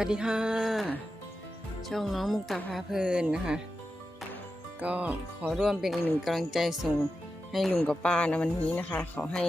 วัสดีค่ะ ช่องน้องมุกตาพาเพลินนะคะ ก็ขอร่วมเป็นอีกหนึ่งกำลังใจส่งให้ลุงกับป้าในวันนี้นะคะ ขอให้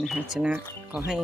นะคะชนะขอให้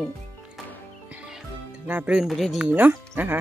ราบรื่นไปด้วยดีเนาะนะคะ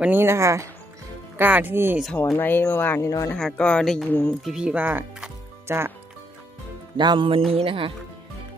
วันนี้นะคะกล้าที่ถอนไว้เมื่อวานนี้เนาะนะคะ ก็ได้ยินพี่ๆว่าจะดำวันนี้นะคะ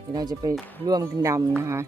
เดี๋ยวเราจะไปร่วมกันดำนะคะ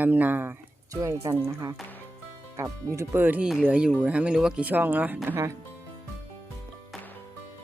ดำนา ช่วยกันนะคะ กับยูทูบเบอร์ที่เหลืออยู่นะคะ ไม่รู้ว่ากี่ช่องเนาะนะคะ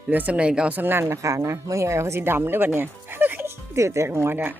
เหลือสำเร็จก็เอาสำนั่นนะคะนะเมื่อเฮียเอาสีดำได้บัดเนี่ยตื่นแต่หัวเนี่ย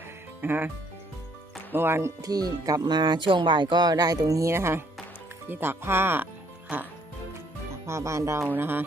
นะคะเมื่อวานที่กลับมาช่วงบ่ายก็ได้ตรงนี้นะคะ ที่ตากผ้าค่ะตากผ้าบ้านเรานะคะ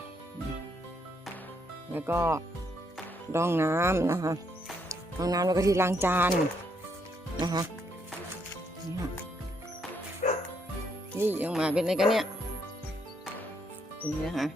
แล้วก็ร่องน้ำนะคะร่องน้ำแล้วก็ที่ล้างจานนะคะนี่ค่ะ นี่ยังมาเป็นอะไรกันเนี่ยตรงนี้นะคะ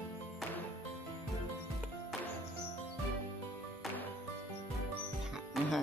นะคะ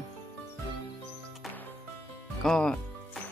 ก็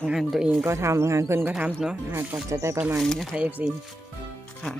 งานตัวเองก็ทำงานเพื่อนก็ทำเนาะนะคะก็จะได้ประมาณนี้นะคะ FC ค่ะ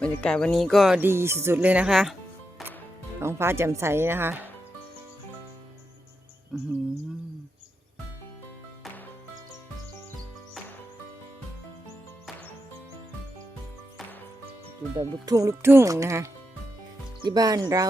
บรรยากาศวันนี้ก็ดีสุดๆเลยนะคะท้องฟ้าแจ่มใสนะคะ อือ อยู่แบบลูกทุ่งลูกทุ่งนะคะที่บ้านเรา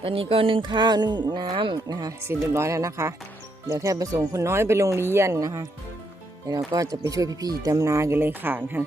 ตอนนี้ก็นึ่งข้าวนึ่งน้ำนะคะเสร็จเรียบร้อยแล้วนะคะ เดี๋ยวแค่ไปส่งคนน้อยไปโรงเรียนนะคะ เดี๋ยวเราก็จะไปช่วยพี่ๆดำนากันเลยค่ะนะคะ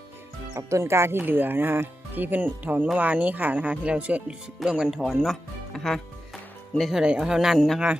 กับต้นกล้าที่เหลือนะคะที่เพิ่นถอนเมื่อวานนี้ค่ะนะคะ ที่เราช่วยร่วมกันถอนเนาะนะคะได้เท่าไรเอาเท่านั้นนะคะ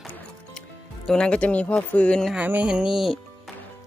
ตรงนั้นก็จะมีพ่อฟืนนะคะแม่ฮันนี่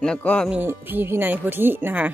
แล้วก็มีพี่พี่นายโพธินะคะ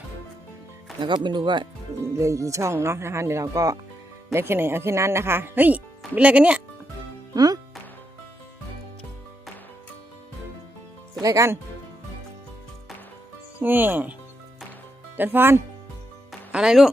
แล้วก็ไม่รู้ว่า เลยกี่ช่องเนาะนะคะเดี๋ยวเราก็ได้แค่ไหนเอาแค่นั้นนะคะ เฮ้ยเป็นอะไรกันเนี่ยหืมเป็นอะไรกันนี่จันฟอนอะไรลูก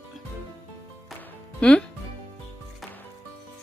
หืม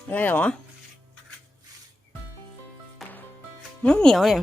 อะไรเหรอน้องเหนียวเนี่ย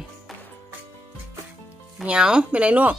เหนียวเป็นไรลูก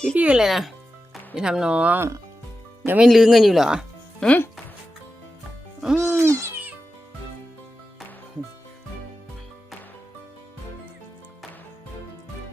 พี่พี่เป็นไรนะจะทำน้อง ยังไม่ลืมกันอยู่เหรอหืมอืม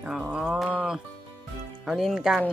อ๋อเอาดินกัน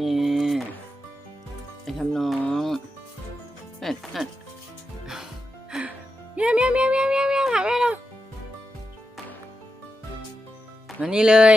นี่ไปทำน้องเอ็ดเอ็ดเมียวเมียวเมียวเมียวเมียวเมียวหาแม่ มานี่เลย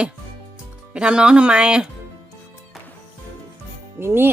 ไปทำน้องทำไมมินี่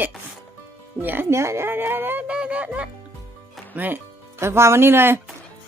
เดี๋ยวเดี๋ยวเดี๋ยวเดี๋ยวเดี๋ยวเดี๋ยวไม่แต่พอวันนี้เลย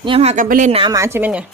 เนี่ยพากันไปเล่นน้ำมาใช่ไหมเนี่ย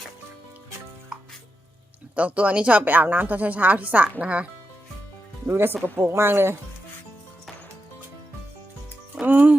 ตัวตัวนี้ชอบไปอาบน้ำตอนเช้าๆที่สระนะคะ ดูได้สกปรกมากเลย อืม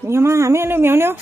เมียมาหาแม่เร็วเมียวเร็ว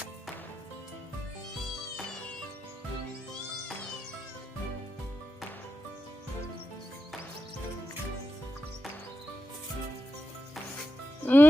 อื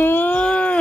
ม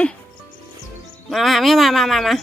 มาหาแม่มามามามา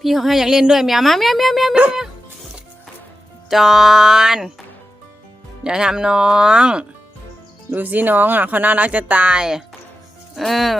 พี่เขาให้อยากเล่นด้วยเมียวมาเมียวเมียวเมียวเมียวจอนอย่าทำน้อง ดูสิน้องอะเขาน่ารักจะตายเออ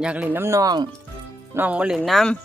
อยากเล่นน้ำน้องน้องมาเล่นน้ำ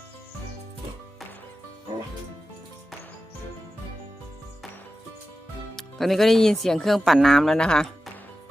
ตอนนี้ก็ได้ยินเสียงเครื่องปั่นน้ำแล้วนะคะ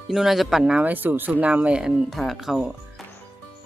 พี่นุ่นน่าจะปั่นน้ำไว้สูบสูบน้ำไว้อันถ้าเขา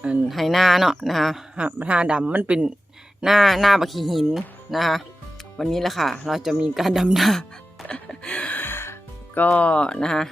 อันไฮหน้าเนาะนะคะหน้าดำมันเป็นหน้าหน้าบักขีหินนะคะ วันนี้แหละค่ะ เราจะมีการดำนาก็นะคะ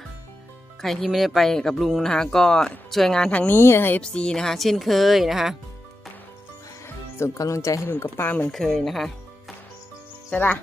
ใครที่ไม่ได้ไปกับลุงนะคะ ก็ช่วยงานทางนี้นะคะ FC นะคะ เช่นเคยนะคะส่งกำลังใจให้ลุงกับป้าเหมือนเคยนะคะใช่ปะ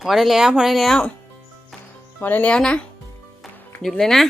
พอได้แล้ว พอได้แล้ว พอได้แล้วนะ หยุดเลยนะ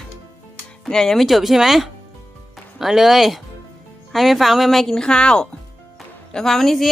เนี่ยยังไม่จบใช่ไหมมาเลย ให้ไม่ฟังแม่ไม่กินข้าว เดี๋ยวฟังมันนี่สิ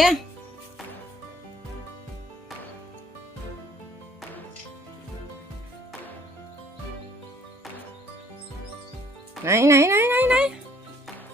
ไหนไหนไหนไหนไหน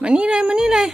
มานี่เลยมานี่เลย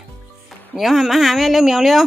เหมียวหามาหาแม่เร็วเหมียวเร็ว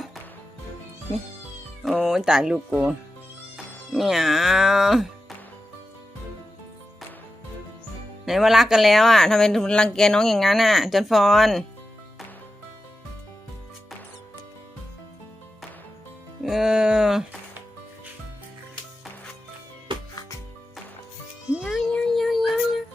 โอ้ตายลูกกูเหมียว ไหนว่ารักกันแล้วอะทำไมถึงรังแกน้องอย่างนั้นอะจนฟอนเออเงี้ยเงี้ยเงี้ยเงี้ยเงี้ย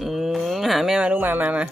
อืมหาแม่มาลูกมามามา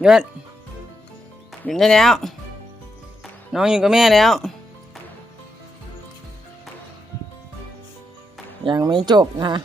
หยุดหยุดได้แล้ว น้องอยู่กับแม่แล้ว ยังไม่จบนะคะ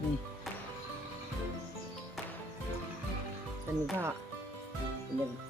อืมตอนนี้ก็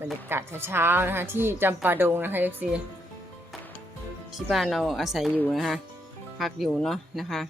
บรรยากาศเช้าๆนะคะ ที่จำปาดงนะคะเอฟซีที่บ้านเราอาศัยอยู่นะคะ พักอยู่เนาะนะคะ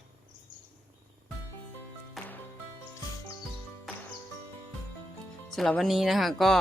สำหรับวันนี้นะคะก็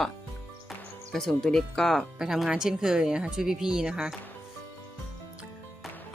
กระส่งตัวเล็กก็ไปทำงานเช่นเคยนะคะ ช่วยพี่ๆนะคะ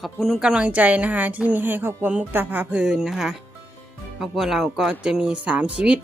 ขอบคุณทุกกำลังใจนะคะ ที่มีให้ครอบครัวมุกตาพาเพลินนะคะครอบครัวเราก็จะมีสามชีวิต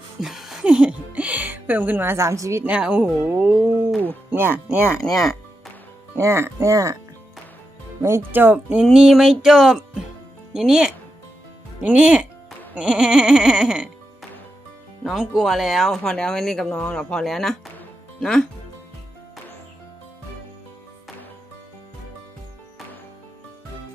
เพิ่มขึ้นมาสามชีวิตนะคะโอ้โหเนี่ยเนี่ยเนี่ยเนี่ยเนี่ยไม่จบนี่นี่ไม่จบนี่นี่นี่นี่ น้องกลัวแล้ว พอแล้วไม่เล่นกับน้องหรอกพอแล้วนะ นะ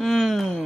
อืม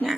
เนี่ย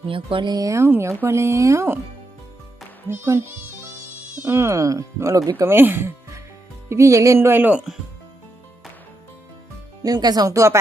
เหมียวกลัวแล้วเหมียวกลัวแล้วเหมียวกลัวอืมมาหลบอยู่กับแม่พี่พี่ๆอยากเล่นด้วยลูกเล่นกันสองตัวไป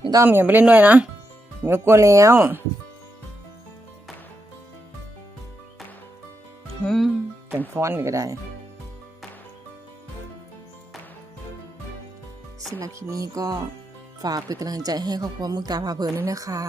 ไม่ต้องเหมียวไปเล่นด้วยนะเหมียวกลัวแล้วเป็นฟ้อนก็ได้สำหรับคลิปนี้ก็ฝากเป็นกำลังใจให้ครอบครัวมุกตาพาเพลินด้วยนะคะ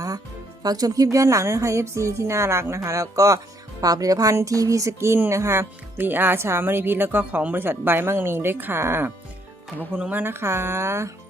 ฝากชมคลิปย้อนหลังด้วยนะคะ FC ที่น่ารักนะคะ แล้วก็ฝากผลิตภัณฑ์ที่พี่สกินนะคะ VR ชามณีพิษแล้วก็ของบริษัทใบมั่งมีด้วยค่ะ ขอบพระคุณมากนะคะ